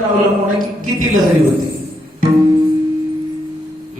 वर अवलंबून आहे की किती लहरी होती?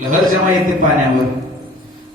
लहर जेव्हा येते पाण्यावर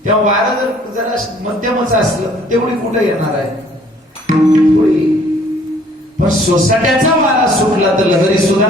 तेव्हा वारं जर जरा मध्यमच असलं तर तेवढी कुठे येणार आहे? थोडी पण सोसाट्याचा वारा सुटला तर लहरी सुद्धा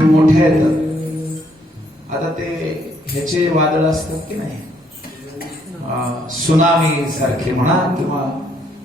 मोठ्या येतात. आता ते ह्याचे वादळ असतात की नाही? सुनामी सारखे म्हणा किंवा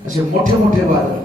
असे मोठे मोठे वादळ.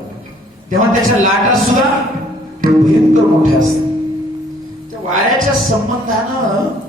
तेव्हा त्याच्या लाटा सुद्धा भयंकर संबंधानं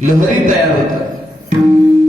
लहरी तयार होतात.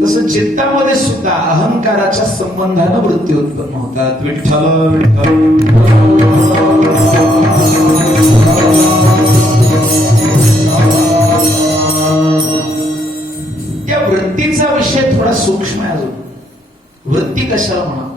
तसं चित्तामध्ये सुद्धा अहंकाराच्या संबंधानं वृत्ती उत्पन्न होतात. विठ्ठल विठ्ठल. त्या वृत्तीचा विषय थोडा सूक्ष्म आहे अजून. वृत्ती कशाला म्हणा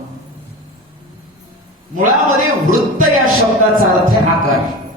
मुळामध्ये वृत्त या शब्दाचा अर्थ आहे आकार.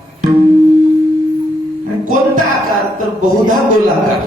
तर बहुधा गोलाकार.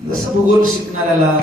जसं भूगोल शिकणाऱ्याला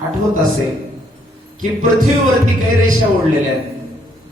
आठवत असेल की पृथ्वीवरती काही रेषा ओढलेल्या आहेत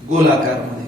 गोलाकारमध्ये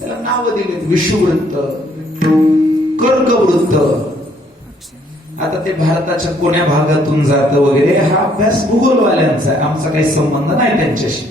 त्याला नाव दिलेत विषुवृत्त कर्कवृत्त. आता ते भारताच्या कोण्या भागातून जात वगैरे हा अभ्यास भूगोलवाल्यांचा आहे. आमचा काही संबंध नाही त्यांच्याशी.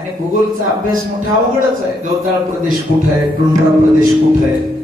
आणि भूगोलचा अभ्यास मोठा अवघडच आहे. गवताळ प्रदेश कुठं आहे? टुंड्रा प्रदेश कुठं आहे?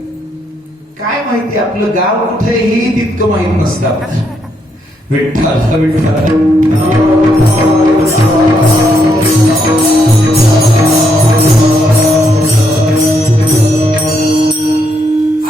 काय माहिती आपलं गाव कुठे हेही तितकं माहीत नसतं विठ्ठल विठ्ठल.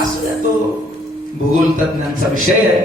असू द्या तो भूगोल तज्ञांचा विषय आहे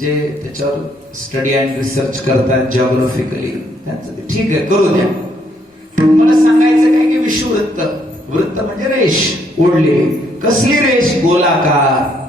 जे त्याच्यावर स्टडी अँड रिसर्च करतात जॉग्राफिकली त्यांचं ठीक आहे करू द्या. मला सांगायचं काय की विश्ववृत्त वृत्त म्हणजे रेश ओढली. कसली रेष? गोलाकार.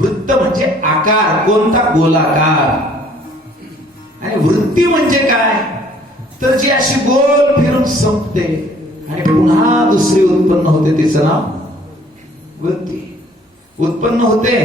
वृत्त म्हणजे आकार. कोणता? गोलाकार. आणि वृत्ती म्हणजे काय? तर जी अशी गोल फिरून संपते आणि पुन्हा दुसरी उत्पन्न होते तिचं नाव वृत्ती. उत्पन्न होते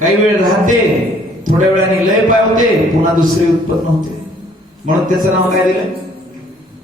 काही वेळ राहते थोड्या वेळाने लय पावते पुन्हा दुसरी उत्पन्न होते. म्हणून त्याचं नाव काय दिलं?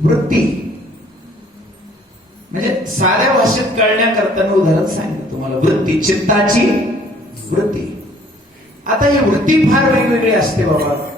वृत्ती. म्हणजे साध्या भाषेत कळण्याकरता मी उदाहरण सांगितलं. तुम्हाला वृत्ती चित्ताची वृत्ती. आता ही वृत्ती फार वेगवेगळी असते बाबा.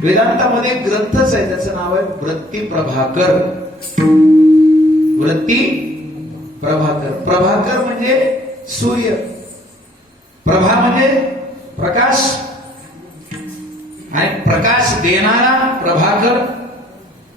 वेदांतामध्ये ग्रंथच आहे त्याचं नाव आहे वृत्ती प्रभाकर. वृत्ती प्रभाकर. प्रभाकर म्हणजे सूर्य. प्रभा म्हणजे प्रकाश. आणि प्रकाश देणारा प्रभाकर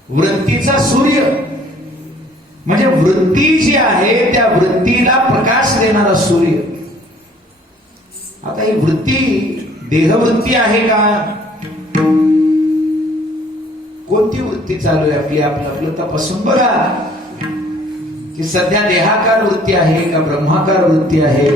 वृत्तीचा सूर्य. म्हणजे वृत्ती जी आहे त्या वृत्तीला प्रकाश देणारा सूर्य. आता ही वृत्ती देहवृत्ती आहे का? कोणती वृत्ती चालू आहे आपली? आपलं आपलं तपासून बघा. की सध्या देहाकार वृत्ती आहे का ब्रह्माकार वृत्ती आहे?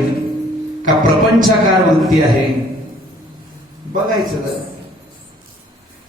का प्रपंचाकार वृत्ती आहे? बघायचं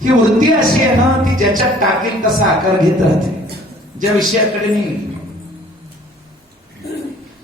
ही वृत्ती अशी आहे ना ती ज्याच्यात टाकेल तसा आकार घेत राहते. ज्या विषयाकडे नाही.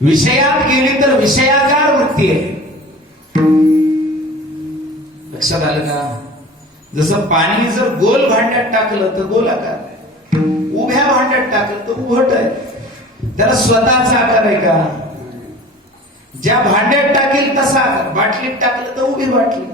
विषयात गेली तर विषयाकार वृत्ती आहे. लक्षात आलं का? जसं पाणी जर गोल भांड्यात टाकलं तर गोलाकार उभ्या भांड्यात टाकलं तर उभट आहे. त्याला स्वतःचा आकार आहे का? ज्या भांड्यात टाकेल तसा आकार. बाटलीत टाकलं तर उभी बाटली.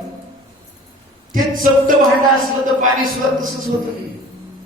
ते चपट भांड असलं तर पाणी सुद्धा तसंच होत.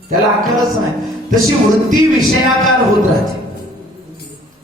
त्याला आकारच नाही. तशी वृत्ती विषयाकार होत राहते.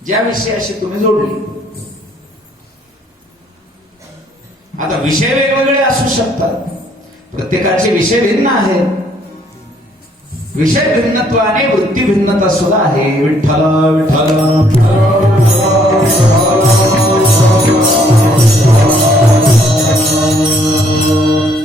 ज्या विषयाशी तुम्ही जोडली. आता विषय वेगवेगळे असू शकतात. प्रत्येकाचे विषय भिन्न आहेत. विषय भिन्नत्वाने वृत्ती भिन्नता सुद्धा आहे. विठ्ठल विठ्ठल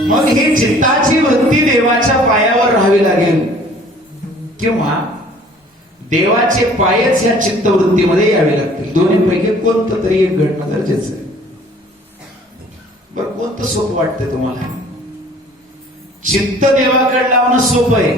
मग ही चित्ताची वृत्ती देवाच्या पायावर राहावी लागेल. किंवा देवाचे पायच ह्या चित्तवृत्तीमध्ये यावे लागतील. दोन्हीपैकी कोणतं तरी एक घडणं गरजेचं आहे. बरं कोणतं सोपं वाटतंय तुम्हाला? चित्त देवाकडे लावणं सोपं आहे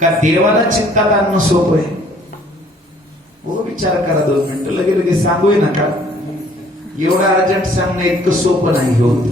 का देवाला चित्तात आणणं सोपं आहे? हो विचार करा दोन मिनिटं. लगे लगे सांगूय नका. एवढं अर्जंट सांगणं इतकं सोपं नाही होत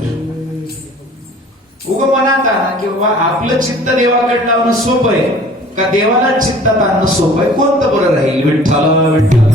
उग मनात आणा की बाबा आपलं चित्त देवाकडे लावणं सोपं आहे. का देवाला चित्तात आणणं सोपं आहे? कोणतं बरं राहील? विठ्ठल विठ्ठल.